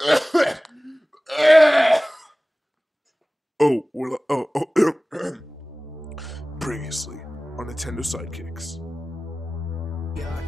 oh, we're, uh, oh, oh. Previously on Nintendo Sidekicks.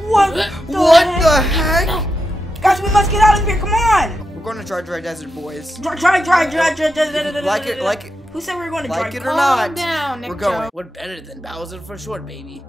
What? the What heck? the heck? Guys, we must get out of here. Come on. We're going to Dry Dry Desert, boys. Try, try, try, try, try, try, try, try, Like it, try. like it, Who said we were going to like try? it or Calm not. down, Nick We're going. Joe. What better than Bowser for short, baby?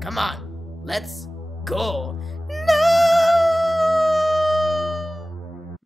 Come on, let's go.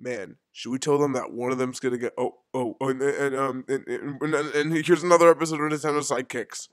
Man, should we tell them that one of them's gonna get? Oh, oh, oh and, and um, and, and, and, and here's another episode of Nintendo Sidekicks.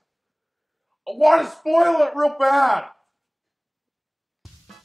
I want to spoil it real bad.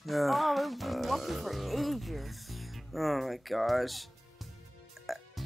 Uh, Oh, we've been walking for ages. oh my gosh.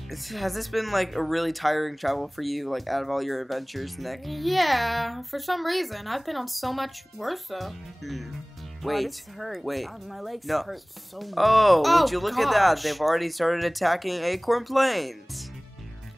Has this been like a really tiring travel for you, like out of all your adventures, Nick? Yeah, for some reason. I've been on so much worse though. Hmm. Oh, Wait. this hurts. wait. Oh, my legs No. hurt so much. Oh, Oh, would you look at that? They've already started attacking Acorn Plains.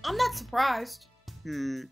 I'm not surprised. Hmm.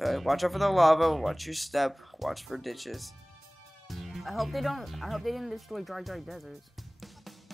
Alright, watch out for the lava. Watch your step. Watch for ditches. I hope they don't. I hope they didn't destroy Dry Dry Deserts.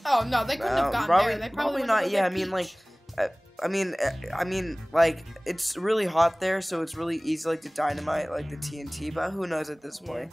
Oh no, they couldn't Uh, have gotten probably, there. They probably, probably not. Yeah, I mean, like, Peach. uh, I mean, uh, I mean, like, it's really hot there, so it's really easy, like, to dynamite, like, the TNT. But who knows at this point?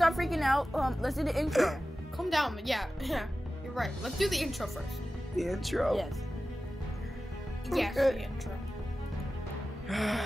before you start freaking out, um, let's do the intro. Calm down. Yeah, yeah. You're right. Let's do the intro first. The intro. Yes. Yes, Okay. the intro.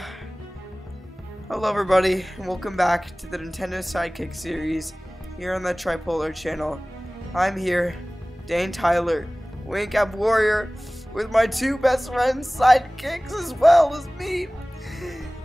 Hello, everybody, and welcome back to the Nintendo Sidekick series here on the Tripolar channel. I'm here, Dane Tyler, Wink Cap Warrior, with my two best friends, sidekicks, as well as me,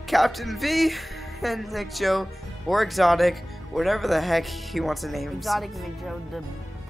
Captain V and Nick Joe, or Exotic, whatever the heck he wants to name. Exotic Nick Joe, the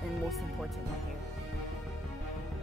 and most important one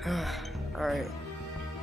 here. Alright.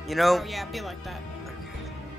You know, Oh yeah, be like that. Okay.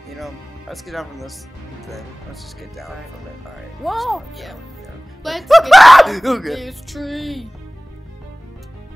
You know, let's get down from this thing. Let's just get down Alright. from it. Alright. Whoa! Yeah. Yeah. Let's get down Okay. this tree.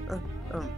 Um,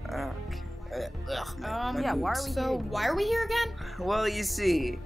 okay. Ugh, Um, my Yeah, why are boots. we So here? why are we here again? Well, you see,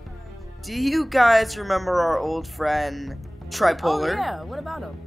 do you guys remember our old friend Tripolar? Oh yeah. What about him?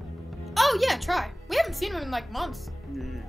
Oh yeah, try. We haven't seen him in like months. Hmm.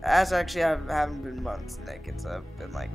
That's actually I haven't been months, Nick. It's uh, been like,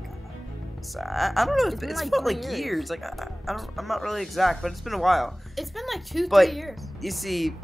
it's, I, I don't know. It's, It's been it's like felt like years. years. Like I, I don't, I'm not really exact, but it's been a while. It's been like two, But- three years. You see,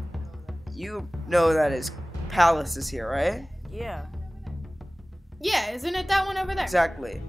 you know that his palace is here, right? Yeah. Yeah, isn't it that one over there? Exactly.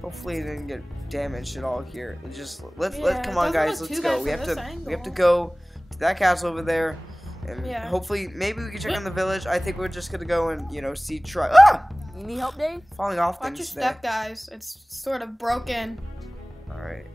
Hopefully, it didn't get damaged at all here. Just let's Yeah, let come on, guys. Let's go. We have to this we have to go to that castle over there, and Yeah. hopefully, maybe we can check on the village. I think we're just gonna go and you know see try ah You need help, Dave? falling off Watch your things step, guys. It's sort of broken. All right,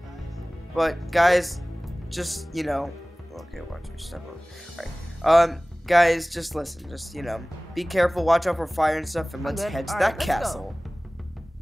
but guys, just you know, okay, watch your step. All right, um, guys, just listen. Just you know, be careful. Watch out for fire and stuff, and I'm let's good. head to All that right, go. castle.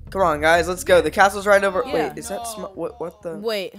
Come on, guys, let's go. The castle's right over. Yeah. Wait, is that sm- what? What the? Wait.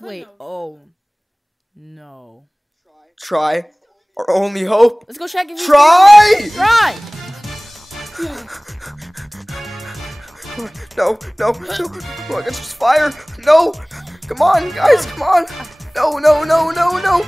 Wait. have. Oh. No. Try. Try. Our only hope. Let's go check if he's Try! Try. No, no, no. Oh, I guess it's fire. No. Come on, guys, come on. No, no, no, no, no.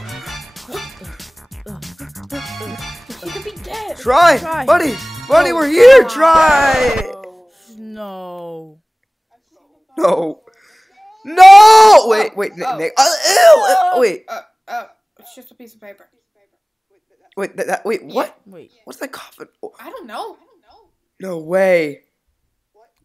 He could be dead. Try. Try. Buddy, buddy, we're here. Try. No. No. No. Wait, wait, Nick. Oh. Nick. Uh, ew. uh, wait, Uh, uh, it's just a piece of paper. Wait, that, that, wait, what? Wait. What's that coffin? Oh, I don't know. No way.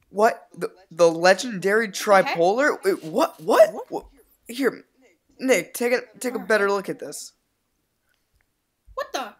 What? The, the legendary heck? tripolar? Wait, what? What? what? Here, Nick, take a take a better look at this. What the?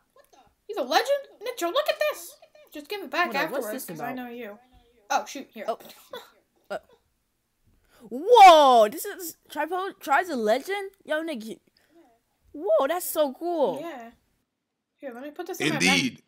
He's a legend? Nick Joe, look at this. Just give it back Hold afterwards, because I know you. Oh, shoot, here. Oh. Uh. Whoa! This is Tripod tries a legend? Yo, Nick. you- Whoa, that's so cool. Yeah. Here, let me put this in my. Indeed.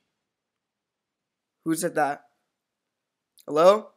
Who said that? Hello?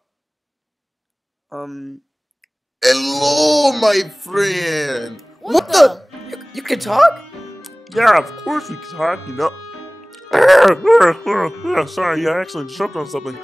Um, Hello, my friend. What, the? you, you can talk? Yeah, of course we can talk, you know. Sorry, I actually choked on something.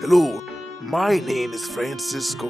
Hello, my name is Francisco.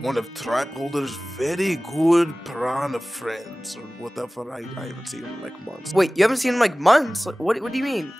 One of Tripolar's very good piranha friends, or whatever. I, I haven't seen him in like months. Wait, you haven't seen him in, like months? Like, What, what do you mean?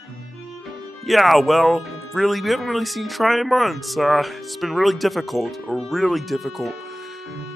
Yeah, well, really, we haven't really seen Try in months. Uh, it's been really difficult, or really difficult.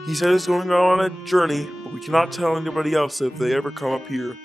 He said he's going on a journey, but we cannot tell anybody else if they ever come up here.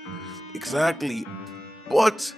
Exactly. But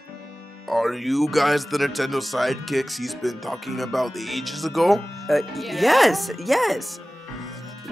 are you guys the Nintendo sidekicks he's been talking about ages ago? Uh, Yeah. yes, yes.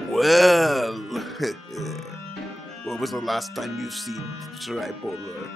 Well, what was the last time you've seen Tripolar?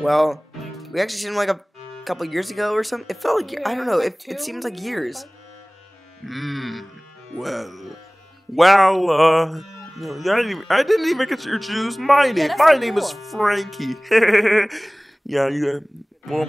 Well, we actually seen him like a couple years ago or something. It felt like, ye- I don't know, it, it seems like years. Hmm. Well. Well, uh. No, I didn't, even, I didn't even get to introduce my name. that's my not name is. Frankie. yeah, yeah. Well,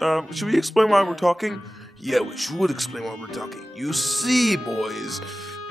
um, should we explain why we're talking? Yeah, we should explain why we're talking. You see, boys,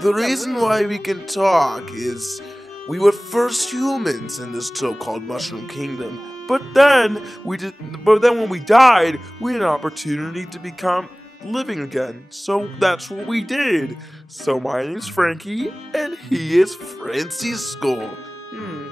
the reason why we can talk is we were first humans in this so-called Mushroom Kingdom. But then we did. But then when we died, we had an opportunity to become living again. So that's what we did. So my name's Frankie, and he is Francisco. Hmm.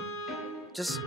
Just,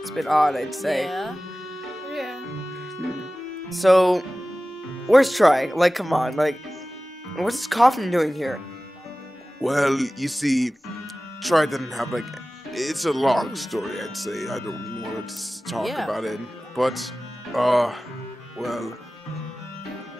it's a bit odd, I'd say. Yeah. Yeah. So, where's Try? Like, come on, like, what's this coffin doing here? Well, you see, Try didn't have like. It's a long story, I'd say. I don't want to talk Yeah. about it, but, uh, well.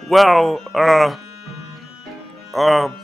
Well, uh, um,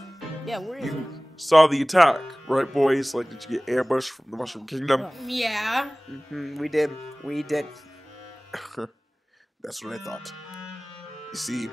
Yeah, where is it? saw the attack, right, boys? Like, did you get ambushed from the Mushroom Kingdom? Yeah. hmm we did. We did. That's what I thought. You see,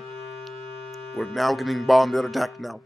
we're now getting bombed and attacked now.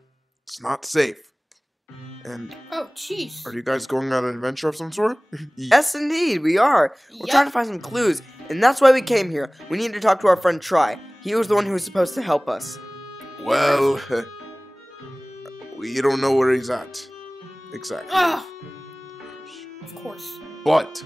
It's not safe. And Oh, jeez. are you guys going on an adventure of some sort? Yes, indeed, we are. We're Yep. trying to find some clues, and that's why we came here. We need to talk to our friend Try. He was the one who was supposed to help us. Well, we don't know where he's at. Exactly. Ah. Of course. But,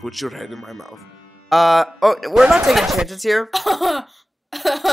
put your head in my mouth. Uh, oh, we're not taking chances here. yeah.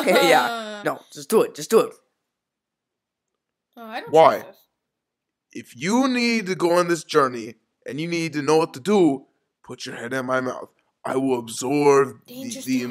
yeah. No, just do it. Just do it. Oh, I don't Why? If you need to go on this journey and you need to know what to do, put your head in my mouth. I will absorb the. Dangerous the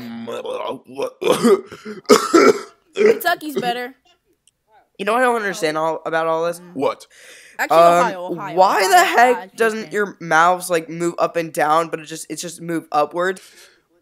Kentucky's better. You know what I don't understand all about all this? what? Actually, Um, Ohio, Ohio. why Ohio, the heck Ohio, doesn't your mouths like move up and down, but it just it's just move upward?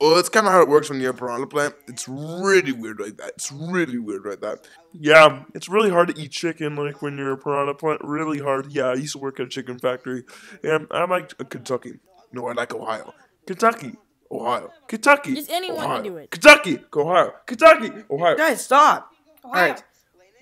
Well, that's kind of how it works when you're a piranha plant. It's really weird like that. It's really weird like that. Yeah, it's really hard to eat chicken like when you're a piranha plant. Really hard. Yeah, I used to work at a chicken factory. And I like uh, Kentucky. No, I like Ohio. Kentucky. Ohio. Kentucky. Just anyone can Ohio. do it. Kentucky. Ohio. Kentucky. Ohio. Guys, stop. Ohio. All right.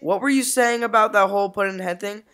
What were you saying about that whole put in head thing?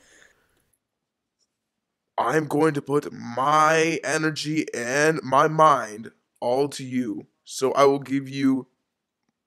I'm going to put my energy and my mind all to you. So I will give you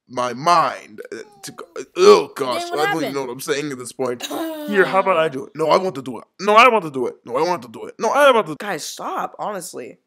my mind. uh, To oh gosh, I don't even know what I'm saying at this point. Here, how about I do it? No, I want to do it. No, I want to do it. No, I want to do it. No, I want to. Guys, stop. Honestly.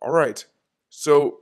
All right. So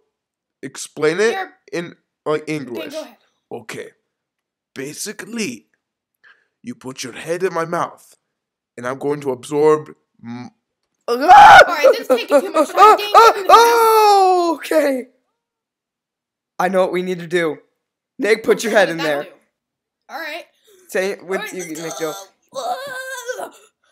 explain it Here. in like Okay, English. ahead. Okay. Basically, you put your head in my mouth, and I'm going to absorb. M- Alright, this is taking too much time. Dang, open the Oh, okay. I know what we need to do. Nick, put your head in there. All right. Say it with Alright, you, Nick go. Joe.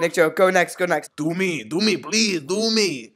Nick Joe, go next. Go next. do me, do me, please, do me.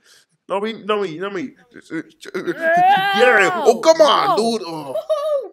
No me, no me, no me. Yeah. Oh come on, No. dude. Oh.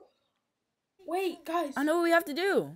Wait, guys. I know what we have to do.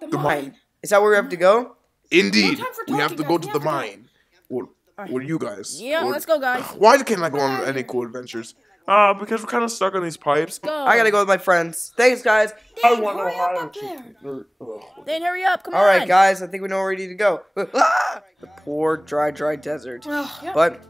The, The mine. Mine. Is that where we have to go? Indeed, No time for we have talking, to go to we the have to go. mine. What? right. you guys. Yeah, let's go, guys. Why can't I go on any cool adventures? Uh, because we're kind of stuck on these pipes. Go. I gotta go with my friends. Thanks, guys. Dan, I want hurry Ohio. up there. Hurry up. Come All on. All right, guys. I think we know where we need to go. Ah! The poor, dry, dry desert. But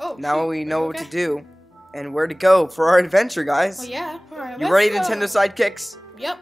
oh, now shoot. we know okay. what to do and where to go for our adventure, guys. Well, yeah. All right, you ready, go. Nintendo Sidekicks? Yep.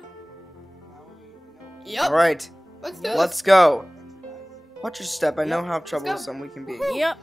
Yep. All right. Let's do Let's this. go. Watch your step. I yep. know how troublesome we can be. Yep.